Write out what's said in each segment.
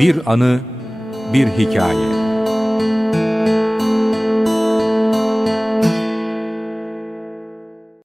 Bir anı, bir hikaye.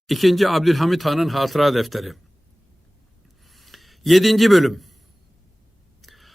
İkinci Abdülhamit Han'ın hatıra defteri. Yedinci bölüm.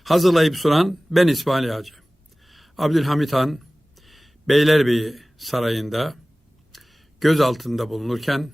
Hazırlayıp sunan ben İsmail Yağcı. Abdülhamit Han, Beylerbeyi Sarayı'nda göz altında bulunurken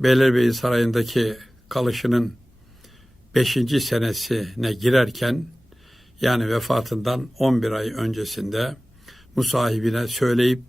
Beylerbeyi Sarayı'ndaki kalışının beşinci senesine girerken yani vefatından 11 ay öncesinde musahibine söyleyip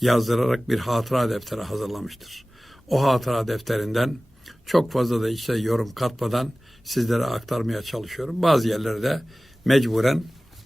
yazdırarak bir hatıra defteri hazırlamıştır. O hatıra defterinden çok fazla da işte yorum katmadan sizlere aktarmaya çalışıyorum. Bazı yerlerde mecburen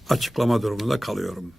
açıklama durumunda kalıyorum.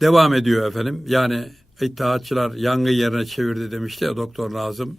Devam ediyor efendim. Yani İttihatçılar yangın yerine çevirdi demişti ya Doktor Nazım.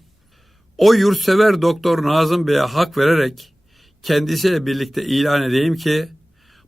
O yurtsever Doktor Nazım Bey'e hak vererek kendisiyle birlikte ilan edeyim ki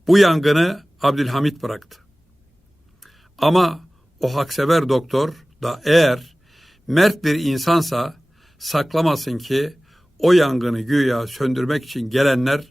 bu yangını Abdülhamit bıraktı. Ama o haksever doktor da eğer mert bir insansa saklamasın ki o yangını güya söndürmek için gelenler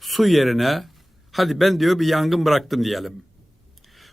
su yerine hadi ben diyor bir yangın bıraktım diyelim.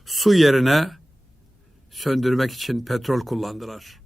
Su yerine söndürmek için petrol kullandılar.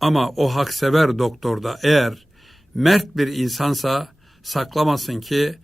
Ama o haksever doktor da eğer mert bir insansa saklamasın ki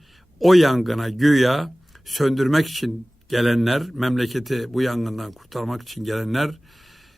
o yangına güya söndürmek için gelenler, memleketi bu yangından kurtarmak için gelenler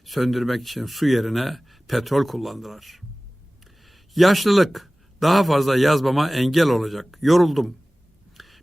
söndürmek için su yerine petrol kullandılar. Yaşlılık daha fazla yazmama engel olacak. Yoruldum.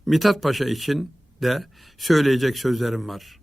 Mithat Paşa için de söyleyecek sözlerim var.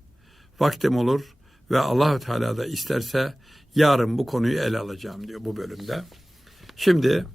Vaktim olur ve Allah Teala da isterse yarın bu konuyu ele alacağım diyor bu bölümde. Şimdi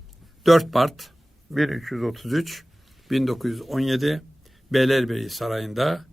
4 Mart 1333 1917 Beylerbeyi Sarayı'nda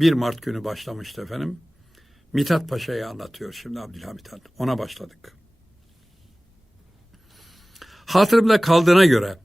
1 Mart günü başlamıştı efendim. Mithat Paşa'yı anlatıyor şimdi Abdülhamit Han. Ona başladık. Hatırımda kaldığına göre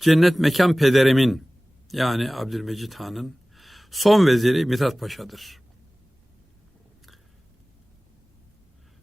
cennet mekan pederimin yani Abdülmecit Han'ın son veziri Mithat Paşa'dır.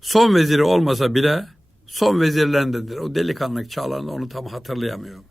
Son veziri olmasa bile son vezirlerindendir. O delikanlık çağlarında onu tam hatırlayamıyorum.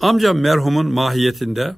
Amcam merhumun mahiyetinde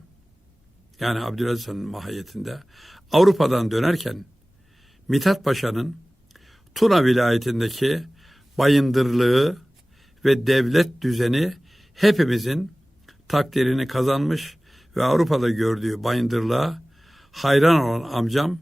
yani Abdülaziz Han'ın mahiyetinde Avrupa'dan dönerken Mithat Paşa'nın Tuna vilayetindeki bayındırlığı ve devlet düzeni hepimizin takdirini kazanmış ve Avrupa'da gördüğü bayındırlığa hayran olan amcam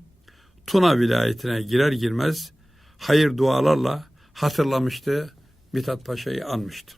Tuna vilayetine girer girmez hayır dualarla hatırlamıştı, Mithat Paşa'yı anmıştı.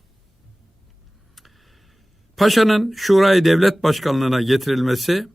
Paşa'nın Şurayı Devlet Başkanlığı'na getirilmesi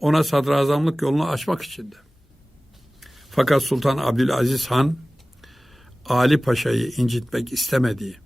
ona sadrazamlık yolunu açmak içindi. Fakat Sultan Abdülaziz Han Ali Paşa'yı incitmek istemediği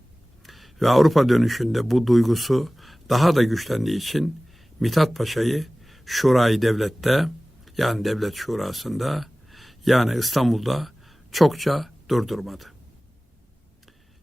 ve Avrupa dönüşünde bu duygusu daha da güçlendiği için Mithat Paşa'yı Şurayı Devlet'te yani Devlet Şurası'nda yani İstanbul'da çokça durdurmadı.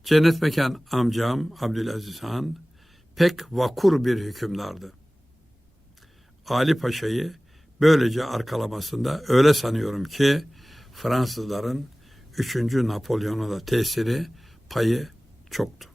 Cennet Mekan amcam Abdülaziz Han pek vakur bir hükümdardı. Ali Paşa'yı böylece arkalamasında öyle sanıyorum ki Fransızların 3. Napolyon'a da tesiri payı çoktu.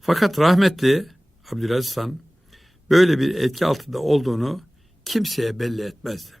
Fakat rahmetli Abdülaziz Han böyle bir etki altında olduğunu kimseye belli etmezdi.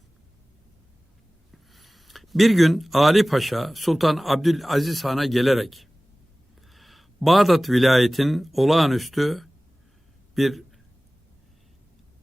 Bir gün Ali Paşa Sultan Abdülaziz Han'a gelerek Bağdat vilayetin olağanüstü bir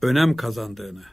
önem kazandığını,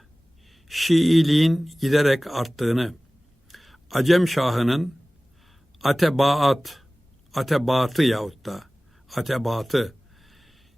Şiiliğin giderek arttığını, Acem Şahı'nın Atebaat, Atebatı yahut da Atebatı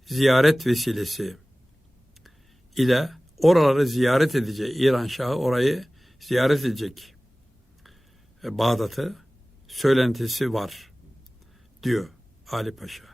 ziyaret vesilesi ile oraları ziyaret edecek. İran Şahı orayı ziyaret edecek. Bağdat'ı söylentisi var diyor Ali Paşa.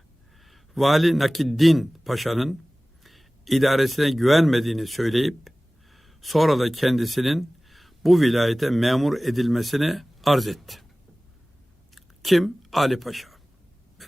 Vali Nakiddin Paşa'nın idaresine güvenmediğini söyleyip sonra da kendisinin bu vilayete memur edilmesini arz etti. Kim? Ali Paşa.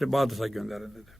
Beni Bağdat'a gönderin dedi.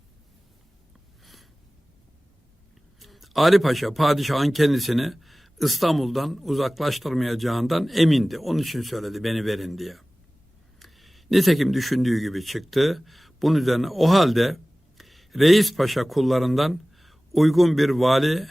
Ali Paşa padişahın kendisini İstanbul'dan uzaklaştırmayacağından emindi. Onun için söyledi beni verin diye. Nitekim düşündüğü gibi çıktı. Bunun üzerine o halde Reis Paşa kullarından uygun bir vali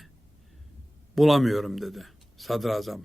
bulamıyorum dedi sadrazam.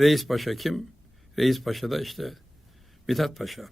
Reis Paşa kim? Reis Paşa da işte Mithat Paşa.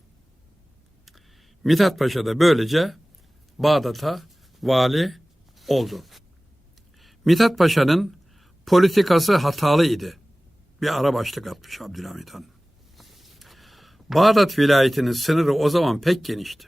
Mithat Paşa da böylece Bağdat'a vali oldu. Mithat Paşa'nın politikası hatalıydı. Bir ara başlık atmış Abdülhamit Han. Bağdat vilayetinin sınırı o zaman pek genişti.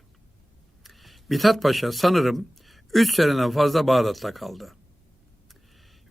Mithat Paşa sanırım üç seneden fazla Bağdat'ta kaldı.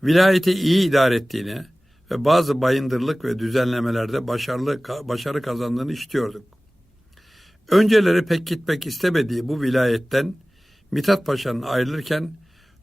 Vilayeti iyi idare ettiğini ve bazı bayındırlık ve düzenlemelerde başarılı başarı kazandığını işitiyorduk. Önceleri pek gitmek istemediği bu vilayetten Mithat Paşa'nın ayrılırken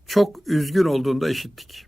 çok üzgün olduğunu da işittik.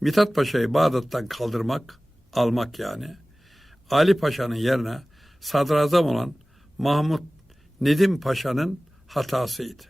Mithat Paşa'yı Bağdat'tan kaldırmak, almak yani, Ali Paşa'nın yerine sadrazam olan Mahmut Nedim Paşa'nın hatasıydı.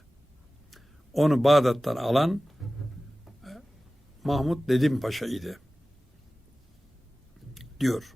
Onu Bağdat'tan alan e, Mahmut Nedim Paşa. Diyor.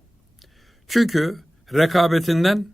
Çünkü rekabetinden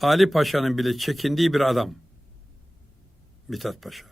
Ali Paşa'nın bile çekindiği bir adam. Mithat Paşa.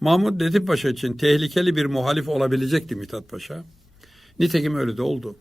Mahmut Nedim Paşa için tehlikeli bir muhalif olabilecekti Mithat Paşa. Nitekim öyle de oldu.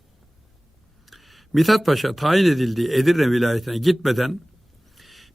Mithat Paşa tayin edildiği Edirne vilayetine gitmeden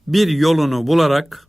bir yolunu bularak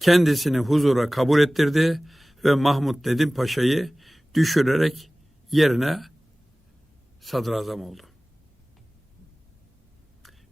kendisini huzura kabul ettirdi ve Mahmut Nedim Paşa'yı düşürerek yerine sadrazam oldu.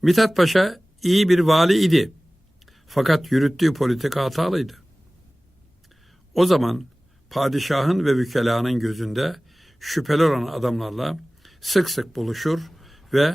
Mithat Paşa iyi bir vali idi. Fakat yürüttüğü politika hatalıydı. O zaman padişahın ve vükelanın gözünde şüpheli olan adamlarla sık sık buluşur ve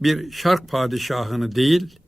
bir şark padişahını değil,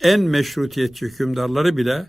en meşrutiyetçi hükümdarları bile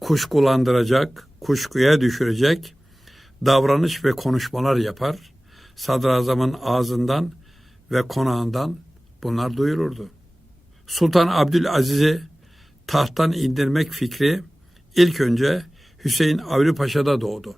kuşkulandıracak, kuşkuya düşürecek davranış ve konuşmalar yapar. Sadrazamın ağzından ve konağından bunlar duyulurdu. Sultan Abdülaziz'i tahttan indirmek fikri ilk önce Hüseyin Avni Paşa'da doğdu.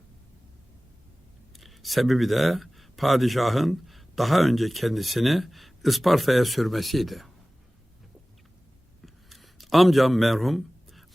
Sebebi de padişahın daha önce kendisini Isparta'ya sürmesiydi. Amcam merhum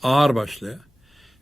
ağırbaşlı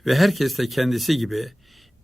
ve herkes de kendisi gibi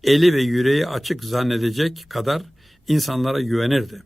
eli ve yüreği açık zannedecek kadar insanlara güvenirdi.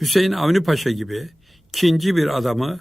Hüseyin Avni Paşa gibi kinci bir adamı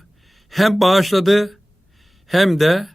hem bağışladı hem de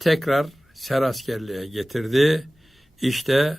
tekrar seraskerliğe getirdi. İşte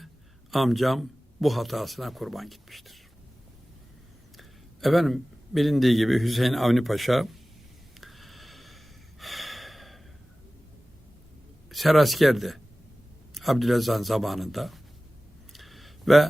amcam bu hatasına kurban gitmiştir. Efendim bilindiği gibi Hüseyin Avni Paşa seraskerdi Abdülaziz zamanında ve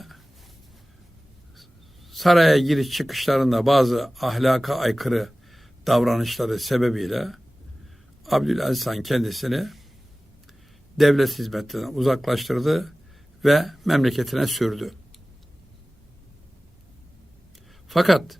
saraya giriş çıkışlarında bazı ahlaka aykırı davranışları sebebiyle Abdülaziz Han kendisini devlet hizmetinden uzaklaştırdı ve memleketine sürdü. Fakat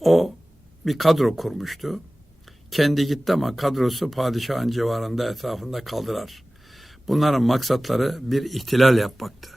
o bir kadro kurmuştu. Kendi gitti ama kadrosu padişahın civarında etrafında kaldılar. Bunların maksatları bir ihtilal yapmaktı.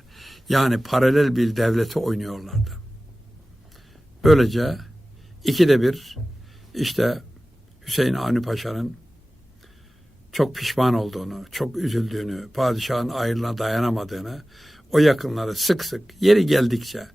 Yani paralel bir devleti oynuyorlardı. Böylece ikide bir işte Hüseyin Avni Paşa'nın çok pişman olduğunu, çok üzüldüğünü, padişahın ayrılığına dayanamadığını, o yakınları sık sık yeri geldikçe,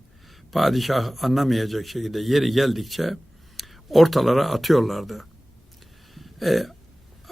padişah anlamayacak şekilde yeri geldikçe ortalara atıyorlardı. E,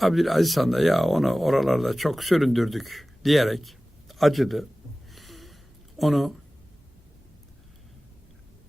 Abdülaziz Han da ya onu oralarda çok süründürdük diyerek acıdı. Onu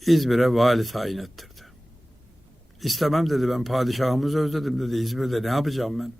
İzmir'e vali tayin ettirdi. İstemem dedi ben padişahımızı özledim dedi İzmir'de ne yapacağım ben?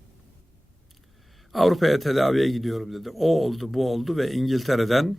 Avrupa'ya tedaviye gidiyorum dedi. O oldu bu oldu ve İngiltere'den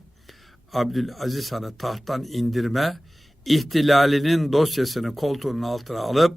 Abdülaziz Han'ı tahttan indirme ihtilalinin dosyasını koltuğunun altına alıp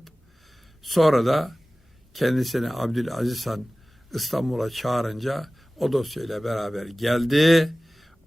sonra da kendisini Abdülaziz Han İstanbul'a çağırınca o dosyayla beraber geldi.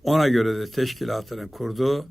Ona göre de teşkilatını kurdu.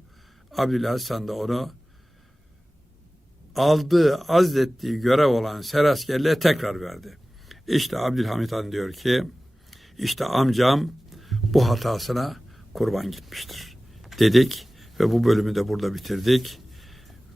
Abdülaziz Han da onu aldığı, azlettiği görev olan seraskerliğe tekrar verdi. İşte Abdülhamit Han diyor ki, işte amcam bu hatasına kurban gitmiştir. Dedik ve bu bölümü de burada bitirdik.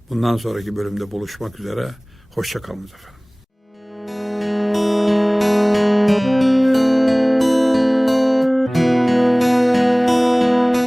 Bundan sonraki bölümde buluşmak üzere. Hoşçakalınız efendim.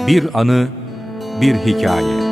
Bir anı, bir hikaye.